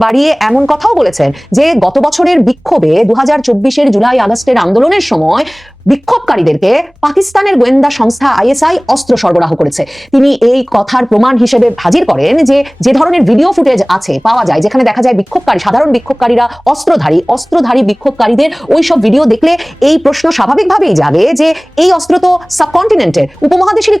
বাড়িয়ে এমন কথাও বলেছেন যে গত বছরের বিক্ষোভে দু হাজার চব্বিশের জুলাই আগস্টের আন্দোলনের সময় বিক্ষোভকারীদেরকে পাকিস্তানের গোয়েন্দা সংস্থা আইএসআই অস্ত্র সরবরাহ করেছে। তিনি এই কথার প্রমাণ হিসেবে হাজির করেন যে যে ধরনের ভিডিও ফুটেজ আছে, পাওয়া যায়, যেখানে দেখা যায় বিক্ষোভকারী, সাধারণ বিক্ষোভকারীরা অস্ত্রধারী অস্ত্রধারী বিক্ষোভকারীদের ওই সব ভিডিও দেখলে এই প্রশ্ন স্বাভাবিকভাবেই যাবে যে, এই অস্ত্র তো সাবকন্টিনেন্টের, উপমহাদেশেরই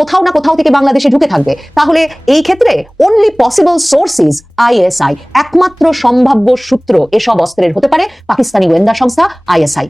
কোথাও না কোথাও থেকে বাংলাদেশে ঢুকে থাকবে। তাহলে এই ক্ষেত্রে অনলি পসিবল সোর্সিস আইএসআই, একমাত্র সম্ভাব্য সূত্র এসব অস্ত্রের হতে পারে পাকিস্তানি গোয়েন্দা সংস্থা আইএসআই।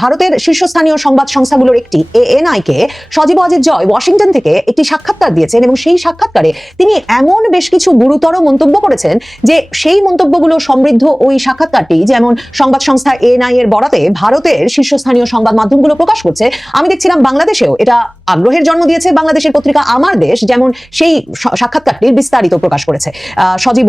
ভারতের শীর্ষস্থানীয় সংবাদ সংস্থাগুলোর একটি এএনআই কে সজীব অজিত জয় ওয়াশিংটন থেকে একটি সাক্ষাৎকার দিয়েছেন এবং সেই সাক্ষাৎকারে তিনি এমন বেশ কিছু গুরুতর মন্তব্য করেছেন যে সেই মন্তব্যগুলো সমৃদ্ধ ওই সাক্ষাৎকারটি যেমন সংবাদ সংস্থা এএনআই এর বরাতে ভারতের শীর্ষস্থানীয় সংবাদ মাধ্যমগুলো প্রকাশ করছে, আমি দেখছিলাম বাংলাদেশেও এটা আগ্রহের জন্ম দিয়েছে বাংলাদেশের পত্রিকা আমার দেশ যেমন সেই সাক্ষাৎকারটির বিস্তারিত প্রকাশ করেছে। সজীব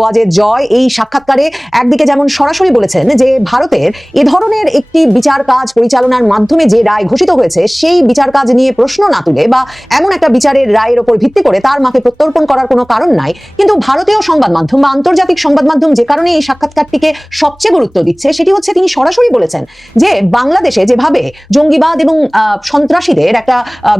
ওয়াজেদ জয় এই সাক্ষাৎকারে একদিকে যেমন সরাসরি বলেছেন যে ভারতের এ ধরনের একটি বিচার কাজ পরিচালনার মাধ্যমে যে রায় ঘোষিত হয়েছে সেই বিচার কাজ নিয়ে প্রশ্ন না তুলে বা এমন একটা বিচারের রায়ের ওপর ভিত্তি করে তার মাকে প্রত্যর্পণ করার কোনো কারণ নাই। কিন্তু ভারতীয় সংবাদ মাধ্যম বা আন্তর্জাতিক সংবাদ মাধ্যম যে কারণে এই সাক্ষাৎকারটিকে সবচেয়ে গুরুত্ব দিচ্ছে সেটি হচ্ছে তিনি সরাসরি বলেছেন যে বাংলাদেশে যেভাবে জঙ্গিবাদ এবং সন্ত্রাসীদের একটা আহ,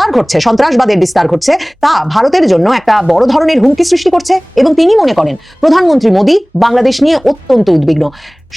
বিস্তার ঘটছে, সন্ত্রাসবাদের বিস্তার ঘটছে, তা ভারতের জন্য একটা বড় ধরনের হুমকি সৃষ্টি করছে এবং তিনি মনে করেন, প্রধানমন্ত্রী মোদী বাংলাদেশ নিয়ে অত্যন্ত উদ্বিগ্ন।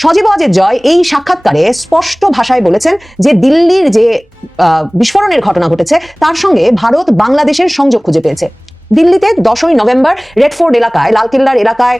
সজীব অজের জয় এই সাক্ষাৎকারে স্পষ্ট ভাষায় বলেছেন যে দিল্লির যে বিস্ফোরণের ঘটনা ঘটেছে, তার সঙ্গে ভারত বাংলাদেশের সংযোগ খুঁজে পেয়েছে। দিল্লিতে দশই নভেম্বর রেডফোর্ড এলাকায়, লালকেল্লার এলাকায়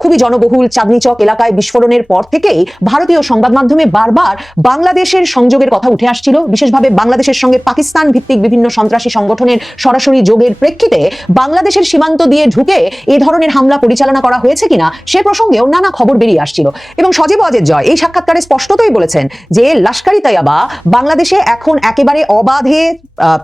খুবই জনবহুল চাঁদনি চক এলাকায় বিস্ফোরণের পর থেকেই ভারতীয় সংবাদ মাধ্যমে বারবার বাংলাদেশের সংযোগের কথা উঠে আসছিল। বিশেষভাবে বাংলাদেশের সঙ্গে পাকিস্তান ভিত্তিক বিভিন্ন সন্ত্রাসী সংগঠনের সরাসরি যোগের প্রেক্ষিতে বাংলাদেশের সীমান্ত দিয়ে ঢুকে এ ধরনের হামলা পরিচালনা করা হয়েছে কিনা সে প্রসঙ্গেও নানা খবর বেরিয়ে আসছিল। এবং সজীব অজের জয় এই সাক্ষাৎকারে স্পষ্টতই বলেছেন যে লাস্কারি তাইয়াবা বাংলাদেশে এখন একেবারে অবাধে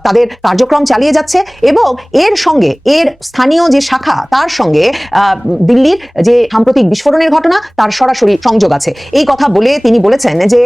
তাদের কার্যক্রম চালিয়ে যাচ্ছে এবং এর সঙ্গে, এর স্থানীয় যে শাখা, তার সঙ্গে দিল্লির যে সাম্প্রতিক বিস্ফোরণের ঘটনা, তার সরাসরি সংযোগ আছে। এই কথা বলে তিনি বলেছেন যে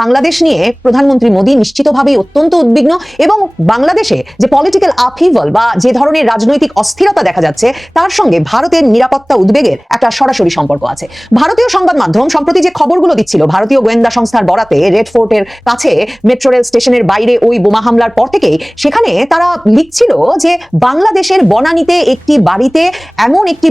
বাংলাদেশ নিয়ে প্রধানমন্ত্রী মোদী নিশ্চিতভাবেই অত্যন্ত উদ্বিগ্ন এবং বাংলাদেশে যে পলিটিক্যাল আপহিভল বা যে ধরনের রাজনৈতিক অস্থিরতা দেখা যাচ্ছে, তার সঙ্গে ভারতের নিরাপত্তা উদ্বেগের একটা সরাসরি সম্পর্ক আছে। ভারতীয় সংবাদ মাধ্যম, সম্প্রতি যে খবরগুলো দিচ্ছিল, ভারতীয় গোয়েন্দা সংস্থার বরাতে রেড ফোর্টের কাছে মেট্রো রেল স্টেশনের বাইরে ওই বোমা হামলার পর থেকেই সেখানে তারা লিখছিল যে বাংলাদেশের বনানীতে একটি বাড়িতে এমন একটি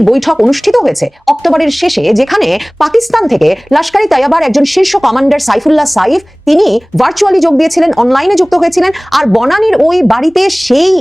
বৈঠক অনুষ্ঠিত হয়েছে অক্টোবরের শেষে, যেখানে পাকিস্তান থেকে লাস্কারি তাইয়াবার একজন শীর্ষ কমান্ডার সাইফুল্লাহ সাইফ, তিনি ভার্চুয়ালি যোগ দিয়েছিলেন অনলাইনে যুক্ত হয়েছিলেন, আর বনানীর ওই বাড়িতে সেই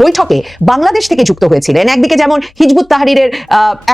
বৈঠকে বাংলাদেশ থেকে যুক্ত হয়েছিলেন। একদিকে যেমন হিজবুত তাহারিরের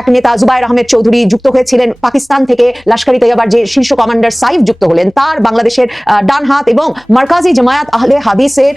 এক নেতা জুবাইর আহমেদ চৌধুরী যুক্ত হয়েছিলেন, পাকিস্তান থেকে লাস্কারি তৈয়াবার যে শীর্ষ কমান্ডার সাইফ যুক্ত হলেন, তার বাংলাদেশের ডান হাত এবং মার্কাজি জামায়াত আহলে হাদিসের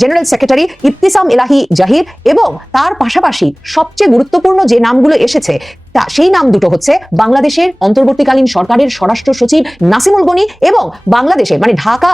জেনারেল সেক্রেটারি ইফতিসাম এলাহি জাহির এবং তার পাশাপাশি সবচেয়ে গুরুত্বপূর্ণ যে নামগুলো এসেছে তা সেই নাম দুটো হচ্ছে বাংলাদেশের অন্তর্বর্তীকালীন সরকারের স্বরাষ্ট্র সচিব নাসিমুল গনি এবং বাংলাদেশের মানে ঢাকা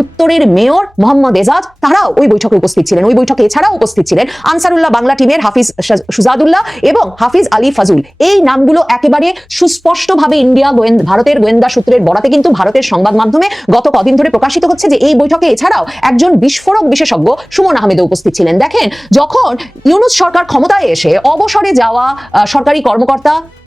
উত্তরের মেয়র মোহাম্মদ এজাজ, তারাও ওই বৈঠকে উপস্থিত ছিলেন। ওই বৈঠকে এছাড়াও উপস্থিত ছিলেন আনসারুল্লাহ বাংলা টিমের হাফিজ সুজাদুল্লাহ এবং হাফিজ আলী ফাজুল। এই নামগুলো একেবারে সুস্পষ্টভাবে ইন্ডিয়া ভারতের গোয়েন্দা সূত্রের বরাতে কিন্তু ভারতের সংবাদ মাধ্যমে গত কদিন ধরে প্রকাশিত হচ্ছে যে এই বৈঠকে এছাড়াও একজন বিস্ফোরক বিশেষজ্ঞ সুমন আহমেদও উপস্থিত ছিলেন। দেখেন, যখন ইউনুস সরকার ক্ষমতায় এসে অবসরে যাওয়া সরকারি কর্মকর্তা また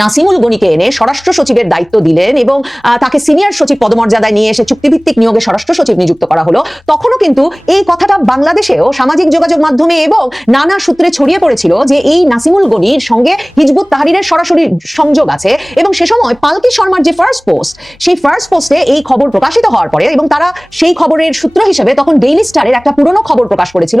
নাসিমুল গনিকে এনে স্বরাষ্ট্র সচিবের দায়িত্ব দিলেন এবং তাকে সিনিয়র সচিব পদমর্যাদায় নিয়ে এসে চুক্তিভিত্তিক নিয়োগে স্বরাষ্ট্র সচিব নিযুক্ত করা হলো। তখনও কিন্তু এই কথাটা বাংলাদেশেও সামাজিক যোগাযোগ মাধ্যমে এবং নানা সূত্রে ছড়িয়ে পড়েছিল যে এই নাসিমুল গনির সঙ্গে হিজবুত তাহারিরের সরাসরি সংযোগ আছে এবং সে সময় পালকি শর্মার যে ফার্স্ট পোস্ট সেই ফার্স্ট পোস্টে এই খবর প্রকাশিত হওয়ার পরে এবং তারা সেই খবরের সূত্র হিসেবে তখন ডেইলি স্টারের একটা পুরনো খবর প্রকাশ করেছিল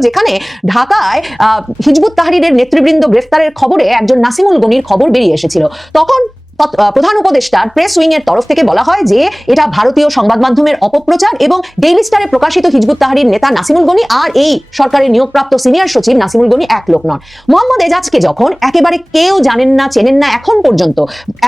যেখানে ঢাকায় হিজবুত তাহারিরের নেতৃবৃন্দ গ্রেফতারের খবরে একজন নাসিমুল গনির খবর বেরিয়ে এসেছিল। তখন প্রধান উপদেষ্টার প্রেস উইং এর তরফ থেকে বলা হয় যে এটা ভারতীয় সংবাদ মাধ্যমের অপপ্রচার এবং ডেইলি স্টারে প্রকাশিত হিজবুত তাহারির নেতা নাসিমুল গনি আর এই সরকারের নিয়োগপ্রাপ্ত সিনিয়র সচিব নাসিমুল গনি এক লোক নন। মোহাম্মদ এজাজকে যখন একেবারে কেউ জানেন না, চেনেন না এখন পর্যন্ত,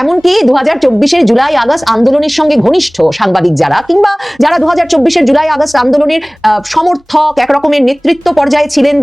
এমনকি দু হাজার চব্বিশের জুলাই আগস্ট আন্দোলনের সঙ্গে ঘনিষ্ঠ সাংবাদিক যারা, কিংবা যারা দু হাজার চব্বিশের জুলাই আগস্ট আন্দোলনের সমর্থক, একরকমের নেতৃত্ব পর্যায়ে ছিলেন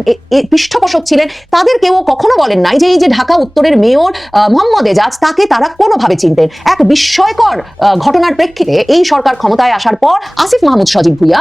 পৃষ্ঠপোষক ছিলেন তাদের কেউ কখনো বলেন নাই যে এই যে ঢাকা উত্তরের মেয়র মোহাম্মদ এজাজ, তাকে তারা কোনো ভাবে চিনতেন। এক বিস্ময়কর ঘটনার প্রেক্ষিতে এই সরকার ক্ষমতায় আসার পর আসিফ মাহমুদ সজীব ভুইয়া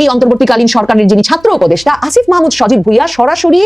এই অন্তর্বর্তীকালীন সরকারের যিনি ছাত্র উপদেষ্টা আসিফ মাহমুদ সজীব ভুইয়া সরাসরি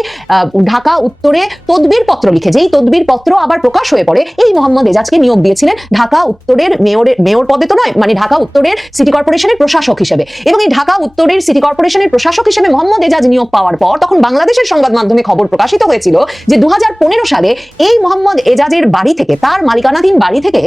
ঢাকা, উত্তরে তদবির পত্র লিখে, যেই তদবির পত্র আবার প্রকাশ হয়ে পড়ে, এই মোহাম্মদ এজাজকে নিয়োগ দিয়েছিলেন ঢাকা উত্তরের মেয়রের মেয়র পদে তো নয় মানে ঢাকা উত্তরের সিটি কর্পোরেশনের প্রশাসক হিসেবে। এবং এই ঢাকা উত্তরের সিটি কর্পোরেশনের প্রশাসক হিসেবে মোহাম্মদ এজাজ নিয়োগ পাওয়ার পর তখন বাংলাদেশের সংবাদ মাধ্যমে খবর প্রকাশিত হয়েছিল যে দু হাজার পনেরো সালে এই মোহাম্মদ এজাজের বাড়ি থেকে তার মালিকানাধীন বাড়ি থেকে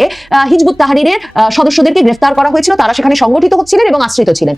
হিজবুত তাহারিরের সদস্যদেরকে গ্রেফতার করা হয়েছিল। তারা সেখানে সংগঠিত হচ্ছিলেন এবং আশ্রিত ছিলেন।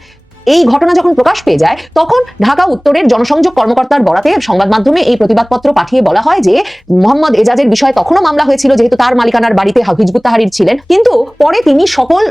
এই ঘটনা যখন প্রকাশ পেয়ে যায়, তখন ঢাকা উত্তরের জনসংযোগ কর্মকর্তার বরাতে সংবাদ মাধ্যমে এই প্রতিবাদপত্র পাঠিয়ে বলা হয় যে, মোহাম্মদ এজাজের বিষয়ে তখনও মামলা হয়েছিল যেহেতু তার মালিকানার বাড়িতে হিজবুত তাহারির ছিলেন। কিন্তু পরে তিনি সকল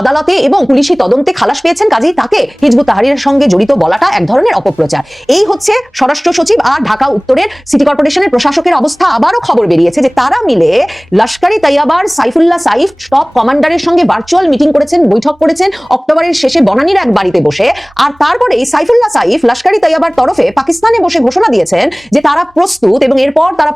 আদালতে এবং পুলিশি তদন্তে খালাস পেয়েছেন। কাজেই তাকে হিজবুত তাহারির সঙ্গে জড়িত বলাটা এক ধরনের অপপ্রচার। এই হচ্ছে স্বরাষ্ট্র সচিব আর ঢাকা উত্তরের সিটি কর্পোরেশনের প্রশাসকের অবস্থা। আবারও খবর বেরিয়েছে যে তারা মিলে লস্করি তৈয়াবার সাইফুল্লাহ সাইফ, টপ কমান্ডারের সঙ্গে ভার্চুয়াল মিটিং করেছেন, বৈঠক করেছেন। অক্টোবরের শেষে বনানীর এক বাড়িতে বসে আর তারপরে সাইফুল্লাহ সাইফ লস্করি তৈয়াবার তরফে পাকিস্তানে বসে ঘোষণা দিয়েছেন যে তারা প্রস্তুত এবং এরপর তারা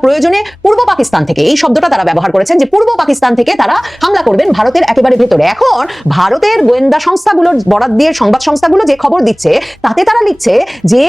প্রয়োজনে পূর্ব পাকিস্তান থেকে, এই শব্দটা তারা ব্যবহার করেছেন যে পূর্ব পাকিস্তান থেকে তারা হামলা করবেন ভারতের একেবারে ভেতরে। এখন ভারতের গোয়েন্দা সংস্থাগুলোর বরাদ দিয়ে সংবাদ সংস্থাগুলো যে খবর দিচ্ছে, তাতে তারা লিখছে যে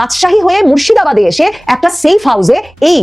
রাজশাহী হয়ে মুর্শিদাবাদে এসে একটা সেফ হাউসে এই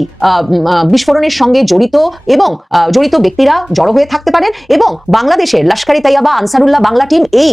বিস্ফোরণের সঙ্গে জড়িত এবং জড়িত ব্যক্তিরা জড়ো হয়ে থাকতে পারেন এবং বাংলাদেশের লস্করি তাইয়াবা আনসারুল্লাহ বাংলা টিম এই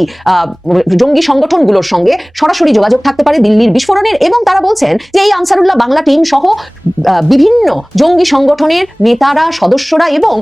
জঙ্গি সংগঠনগুলোর সঙ্গে সরাসরি যোগাযোগ থাকতে পারে দিল্লির বিস্ফোরণের এবং তারা বলছেন যে এই আনসারুল্লাহ বাংলা টিম সহ বিভিন্ন জঙ্গি সংগঠনের নেতারা, সদস্যরা এবং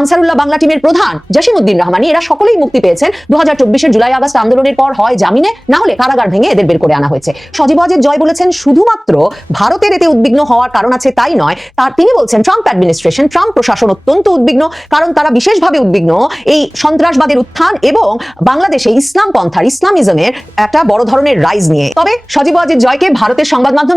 আনসারুল্লাহ বাংলা টিমের প্রধান জাসিমউদ্দিন রহমানি, এরা সকলেই মুক্তি পেয়েছেন দু হাজার চব্বিশের জুলাই আগস্ট আন্দোলনের পর হয় জামিনে, না হলে কারাগার ভেঙে এদের বের করে আনা হয়েছে। সজীব ওয়াজেদ জয় বলেছেন, শুধুমাত্র ভারতের এতে উদ্বিগ্ন হওয়ার কারণ আছে তাই নয়, তার তিনি বলছেন, ট্রাম্প অ্যাডমিনিস্ট্রেশন, ট্রাম্প প্রশাসন অত্যন্ত উদ্বিগ্ন, কারণ তারা বিশেষভাবে উদ্বিগ্ন এই সন্ত্রাসবাদের উত্থান এবং বাংলাদেশে ইসলাম পন্থার, ইসলামিজমের একটা বড় ধরনের রাইজ নিয়ে। তবে সজীব ওয়াজেদ জয়কে ভারতের সংবাদ মাধ্যম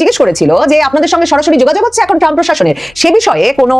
জিজ্ঞেস করেছিল যে আপনাদের সঙ্গে সরাসরি যোগাযোগ হচ্ছে এখন ট্রাম্প প্রশাসনের। সে বিষয়ে কোনো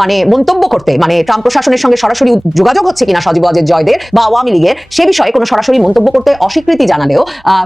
মানে মন্তব্য করতে মানে ট্রাম্প প্রশাসনের সঙ্গে সরাসরি যোগাযোগ হচ্ছে কিনা সজীব ওয়াজেদ জয়দের বা আওয়ামী লীগের, সে বিষয়ে কোনো সরাসরি মন্তব্য করতে অস্বীকৃতি জানালেও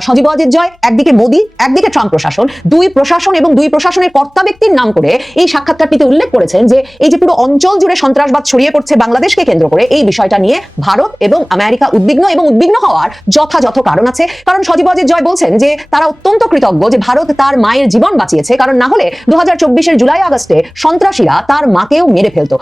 সজীব ওয়াজেদ জয় একদিকে মোদী, একদিকে ট্রাম্প প্রশাসন। দুই প্রশাসন এবং দুই প্রশাসনের কর্তা ব্যক্তির নাম করে এই সাক্ষাৎকারটিতে উল্লেখ করেছেন যে এই যে পুরো অঞ্চল জুড়ে সন্ত্রাসবাদ ছড়িয়ে পড়ছে বাংলাদেশকে কেন্দ্র করে, এই বিষয়টা নিয়ে ভারত এবং আমেরিকা উদ্বিগ্ন এবং উদ্বিগ্ন হওয়ার যথাযথ কারণ আছে। কারণ সজীব ওয়াজেদ জয় বলছেন যে, তারা অত্যন্ত কৃতজ্ঞ যে ভারত তার মায়ের জীবন বাঁচিয়েছে। কারণ না হলে দু হাজার জুলাই আগস্টে সন্ত্রাসীরা তার মাকেও মেরে ফেলতো।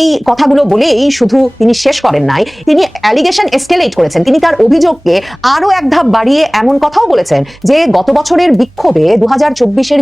এই কথাগুলো বলেই শুধু তিনি শেষ করেন নাই, তিনি অ্যালিগেশন এসকেলেট করেছেন। তিনি তার অভিযোগকে আরও এক ধাপ বাড়িয়ে এমন কথাও বলেছেন যে, গত বছরের বিক্ষোভে দু হাজার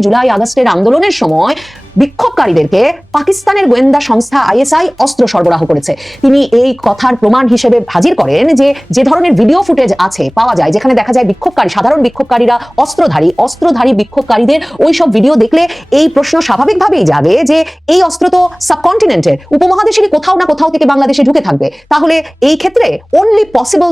জুলাই আগস্টের আন্দোলনের সময় বিক্ষোভকারীদেরকে পাকিস্তানের গোয়েন্দা সংস্থা আইএসআই অস্ত্র সরবরাহ করেছে। তিনি এই কথার প্রমাণ হিসেবে হাজির করেন যে যে ধরনের ভিডিও ফুটেজ আছে, পাওয়া যায়, যেখানে দেখা যায় বিক্ষোভকারী, সাধারণ বিক্ষোভকারীরা অস্ত্রধারী অস্ত্রধারী বিক্ষোভকারীদের ওই সব ভিডিও দেখলে এই প্রশ্ন স্বাভাবিকভাবেই জাগে যে, এই অস্ত্র তো সাবকন্টিনেন্টের, উপমহাদেশেরই কোথাও না কোথাও থেকে বাংলাদেশে ঢুকে থাকবে। তাহলে এই ক্ষেত্রে only possible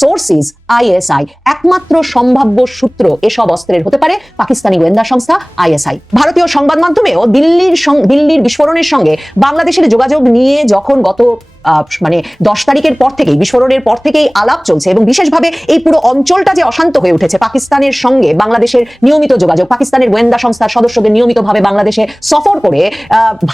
source is ISI, একমাত্র সম্ভাব্য সূত্র এসব অস্ত্রের হতে পারে পাকিস্তানি গোয়েন্দা সংস্থা আইএসআই। ভারতীয় সংবাদ মাধ্যমেও দিল্লির সং- দিল্লির বিস্ফোরণের সঙ্গে বাংলাদেশের যোগাযোগ নিয়ে যখন গত মানে দশ তারিখের পর থেকেই, বিস্ফোরণের পর থেকেই আলাপ চলছে এবং বিশেষভাবে এই পুরো অঞ্চলটা যে অশান্ত হয়ে উঠেছে পাকিস্তানের সঙ্গে বাংলাদেশের নিয়মিত যোগাযোগ, পাকিস্তানের গোয়েন্দা সংস্থার সদস্যদের নিয়মিতভাবে বাংলাদেশে সফর করে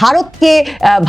ভারতকে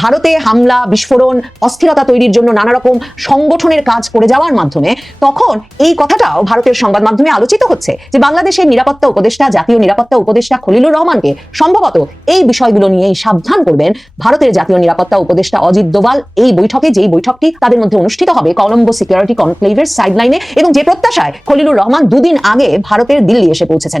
ভারতে হামলা, বিস্ফোরণ, অস্থিরতা তৈরির জন্য নানা রকম সংগঠনের কাজ করে যাওয়ার মাধ্যমে তখন এই কথাটাও ভারতের সংবাদ মাধ্যমে আলোচিত হচ্ছে যে বাংলাদেশের নিরাপত্তা উপদেষ্টা, জাতীয় নিরাপত্তা উপদেষ্টা খলিলুর রহমানকে সম্ভবত এই বিষয়গুলো নিয়েই সাবধান করবেন ভারতের জাতীয় নিরাপত্তা উপদেষ্টা অজিত দোভাল এই বৈঠকে। যেই বৈঠকটি তাদের মধ্যে অনুষ্ঠিত হবে কলম্বো সিকিউরিটি কনক্লেভের সাইডলাইনে এবং যে প্রত্যাশায় খলিলুর রহমান দুদিন আগে ভারতের দিল্লি এসে পৌঁছেছেন।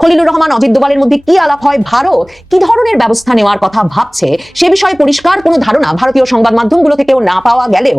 খলিলুর রহমান, অজিত দোবালের মধ্যে কি আলাপ হয়, ভারত কি ধরনের ব্যবস্থা নেওয়ার কথা ভাবছে, সে বিষয়ে পরিষ্কার কোনো ধারণা ভারতীয় সংবাদ মাধ্যমগুলো থেকেও না পাওয়া গেলেও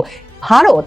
ভারত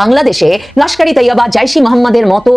বাংলাদেশে লস্করি তৈয়বা জাইশি মোহাম্মদের মতো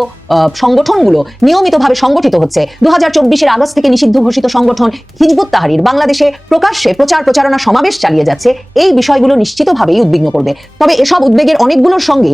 সংগঠনগুলো নিয়মিতভাবে সংগঠিত হচ্ছে। দু হাজার চব্বিশের আগস্ট থেকে নিষিদ্ধ ঘোষিত সংগঠন হিজবুত তাহারির বাংলাদেশে প্রকাশ্যে প্রচার প্রচারণা সমাবেশ চালিয়ে যাচ্ছে। এই বিষয়গুলো নিশ্চিতভাবেই উদ্বিগ্ন করবে। তবে এসব উদ্বেগের অনেকগুলোর সঙ্গেই